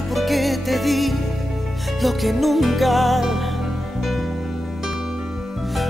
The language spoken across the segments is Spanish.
porque te di lo que nunca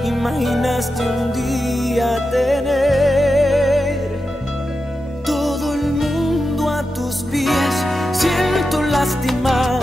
imaginaste un día tener. Todo el mundo a tus pies, siento lástima.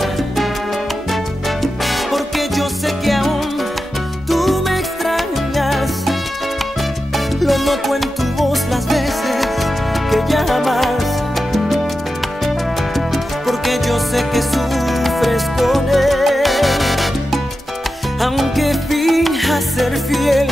Fiel.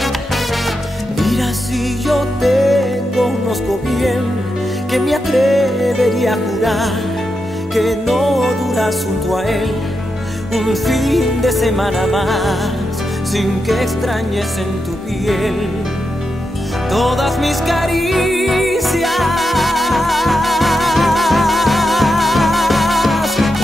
Mira si yo te conozco bien, que me atrevería a jurar que no duras junto a él un fin de semana más, sin que extrañes en tu piel todas mis caricias.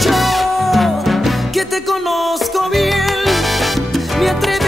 Yo que te conozco bien, me atrevería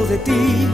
de ti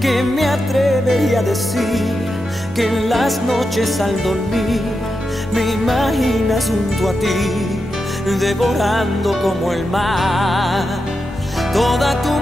que me atrevería a decir que en las noches al dormir me imaginas junto a ti, devorando como el mar toda tu.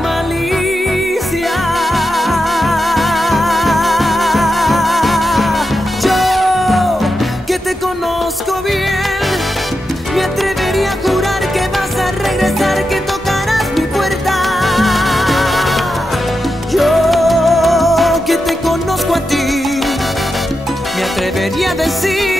Me atrevería a decir